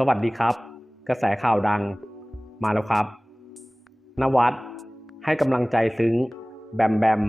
สวัสดีครับ กระแสข่าวดังมาแล้วครับ นวัดให้กำลังใจซึ้ง แบมแบม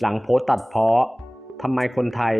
หลังโพสต์ตัดเพาะทำไมคนไทย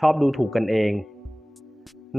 ชอบดูถูกกันเอง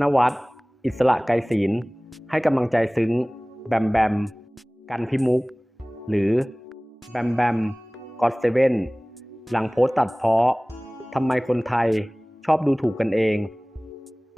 นวัดอิสระไกรศีลให้กำลังใจซึ้ง แบมแบม กันพิมุก หรือแบมแบมก็อตเซเว่นหลังโพสต์ตัดเพาะทำไมคนไทยชอบดูถูกกันเอง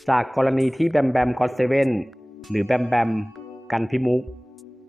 จากกรณีที่แบมแบมก็อตเซเว่น หรือแบมแบม กันพิมุก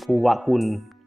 ภูวะกุล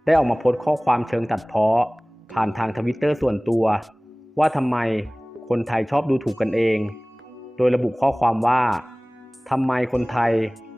ได้ออกมาโพสต์ข้อความเชิงตัดเพาะ ผ่านทางทวิตเตอร์ส่วนตัว ว่าทำไมคนไทยชอบดูถูกกันเอง โดยระบุข้อความว่าทำไมคนไทย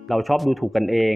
เราชอบดูถูกกันเอง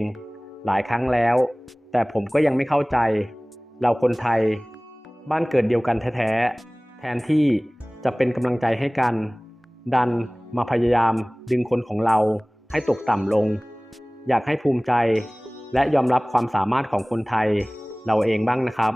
หลายครั้งแล้ว แต่ผมก็ยังไม่เข้าใจ เราคนไทย บ้านเกิดเดียวกันแท้ๆแทนที่จะเป็นกำลังใจให้กัน ดันมาพยายามดึงคนของเราให้ตกต่ำลง อยากให้ภูมิใจ และยอมรับความสามารถของคนไทยเราเองบ้างนะครับ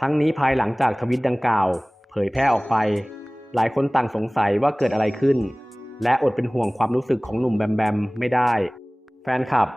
ทั้งนี้ภายหลังจากทวิตดังกล่าว เผยแพร่ออกไป หลายคนต่างสงสัยว่าเกิดอะไรขึ้น และอดเป็นห่วงความรู้สึกของหนุ่มแบมแบมไม่ได้ แฟนคลับ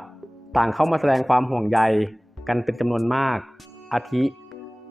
ต่างเข้ามาแสดงความห่วงใยกันเป็นจำนวนมาก อาทิ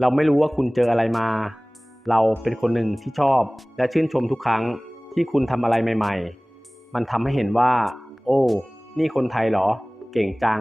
เราไม่รู้ว่าคุณเจออะไรมา เราเป็นคนหนึ่งที่ชอบ และชื่นชมทุกครั้งที่คุณทำอะไรใหม่ ๆ มันทำให้เห็นว่า โอ้ นี่คนไทยเหรอ เก่งจัง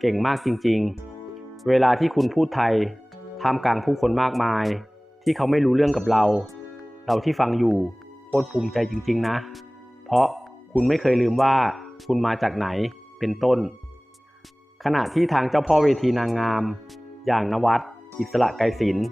เก่งมากจริง ๆ เวลาที่คุณพูดไทยท่ามกลางผู้คนมากมาย ที่เขาไม่รู้เรื่องกับเรา เราที่ฟังอยู่โคตรภูมิใจจริง ๆ นะ เพราะคุณไม่เคยลืมว่าคุณมาจากไหนเป็นต้น ขณะที่ทางเจ้าพ่อเวทีนางงาม อย่างนวัดอิสระไกรศิลป์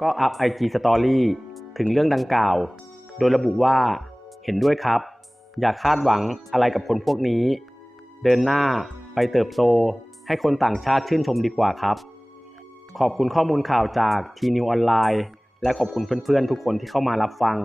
ก็อัพ IG Story ถึงเรื่องดังกล่าว โดยระบุว่าเห็นด้วยครับ อย่าคาดหวังอะไรกับคนพวกนี้ เดินหน้าไปเติบโต ให้คนต่างชาติชื่นชมดีกว่าครับ ขอบคุณข้อมูลข่าวจากทีนิวออนไลน์และขอบคุณเพื่อนๆ ทุกคนที่เข้ามารับฟัง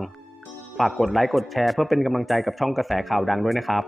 ฝากกดไลค์กดแชร์เพื่อเป็นกำลังใจกับช่องกระแสข่าวดังด้วยนะครับ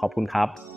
ขอบคุณครับ